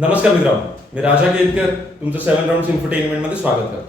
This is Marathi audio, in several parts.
नमस्कार मित्रांनो मी राजा केतकर तुमचं सेवन राऊंड इन्फरटेनमेंटमध्ये स्वागत करतो.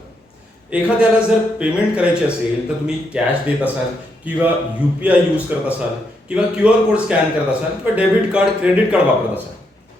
एखाद्याला जर पेमेंट करायची असेल तर तुम्ही कॅश देत असाल किंवा युपीआय यूज करत असाल किंवा क्यू आर कोड स्कॅन करत असाल किंवा डेबिट कार्ड क्रेडिट कार्ड वापरत असाल.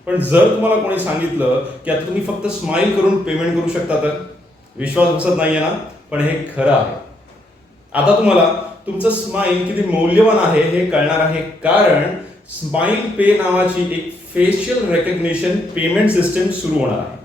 पण जर तुम्हाला कोणी सांगितलं की आता तुम्ही फक्त स्माईल करून पेमेंट करू शकता तर? विश्वास बसत नाहीये ना? पण हे खरं आहे. आता तुम्हाला तुमचं स्माईल किती मौल्यवान आहे हे कळणार आहे. कारण स्माईल पे नावाची एक फेशियल रेकग्नेशन पेमेंट सिस्टम सुरू होणार आहे.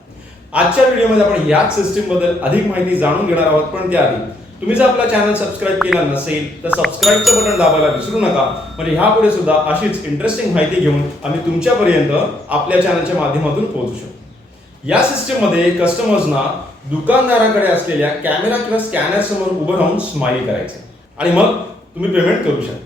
आजच्या व्हिडिओमध्ये आपण याच सिस्टीमबद्दल अधिक माहिती जाणून घेणार आहोत पण त्याआधी तुम्ही जर आपला चॅनल सबस्क्राईब केला नसेल तर सबस्क्राईबचं बटन दाबायला विसरू नका. म्हणजे ह्यापुढे सुद्धा अशीच इंटरेस्टिंग माहिती घेऊन आम्ही तुमच्यापर्यंत आपल्या चॅनलच्या माध्यमातून पोहोचू शकतो. या सिस्टीममध्ये कस्टमर्सना दुकानदाराकडे असलेल्या कॅमेरा किंवा स्कॅनर समोर उभं राहून स्माईल करायचं. आणि मग तुम्ही पेमेंट करू शकता.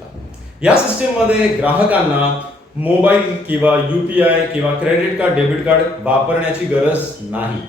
या सिस्टीममध्ये ग्राहकांना मोबाईल किंवा युपीआय किंवा क्रेडिट कार्ड डेबिट कार्ड वापरण्याची गरज नाही.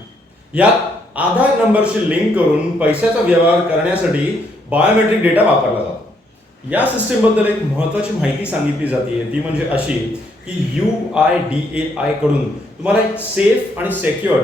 यात आधार नंबरशी लिंक करून पैशाचा व्यवहार करण्यासाठी बायोमेट्रिक डेटा वापरला जातो. या सिस्टीमबद्दल एक महत्वाची माहिती सांगितली जाते. ती म्हणजे अशी की यू आय डी ए आयकडून तुम्हाला एक सेफ आणि secured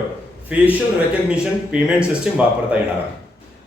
facial recognition payment system वापरता येणार आहे.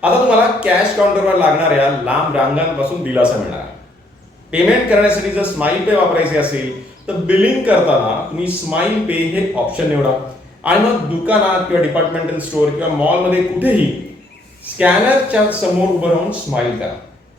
आता तुम्हाला कॅश काउंटरवर लागणाऱ्या लांब रांगांपासून दिलासा मिळणार आहे. पेमेंट करण्यासाठी जर स्माईल पे वापरायचे असेल तर बिलिंग करताना तुम्ही स्माईल पे हे ऑप्शन निवडा. आणि मग दुकानात किंवा डिपार्टमेंटल स्टोअर किंवा मॉलमध्ये कुठेही स्कॅनरच्या समोर उभं राहून स्माईल करा.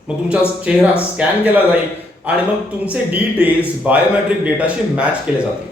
मग तुमचा चेहरा स्कॅन केला जाईल आणि मग तुमचे डिटेल्स बायोमेट्रिक डेटाशी मॅच केले जातील.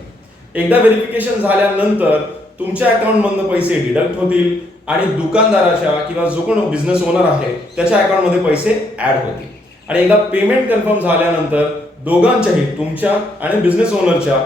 एकदा व्हेरिफिकेशन झाल्यानंतर तुमच्या अकाउंट मधनं पैसे डिडक्ट होतील आणि दुकानदाराच्या किंवा जो कोण बिझनेस ओनर आहे त्याच्या अकाउंटमध्ये पैसे ऍड होतील. आणि एकदा पेमेंट कन्फर्म झाल्यानंतर दोघांच्याही तुमच्या आणि बिझनेस ओनरच्या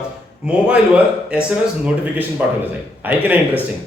मोबाईलवर एस एम एस नोटिफिकेशन पाठवलं जाईल. आहे की नाही इंटरेस्टिंग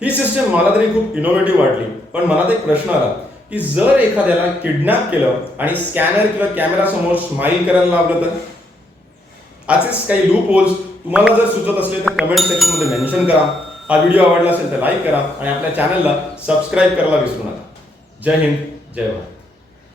ही सिस्टम मला तरी खूप इनोव्हेटिव्ह वाटली. पण मनात एक प्रश्न आला की जर एखाद्याला किडनॅप केलं आणि स्कॅनर किंवा कॅमेरा समोर स्माईल करायला लावलं तर? असेच काही लूप होल्स तुम्हाला जर सुचत असले तर कमेंट सेक्शनमध्ये मेन्शन करा. हा व्हिडिओ आवडला असेल तर लाईक करा आणि आपल्या चॅनलला सबस्क्राईब करायला विसरू नका. जय हिंद जय भारत.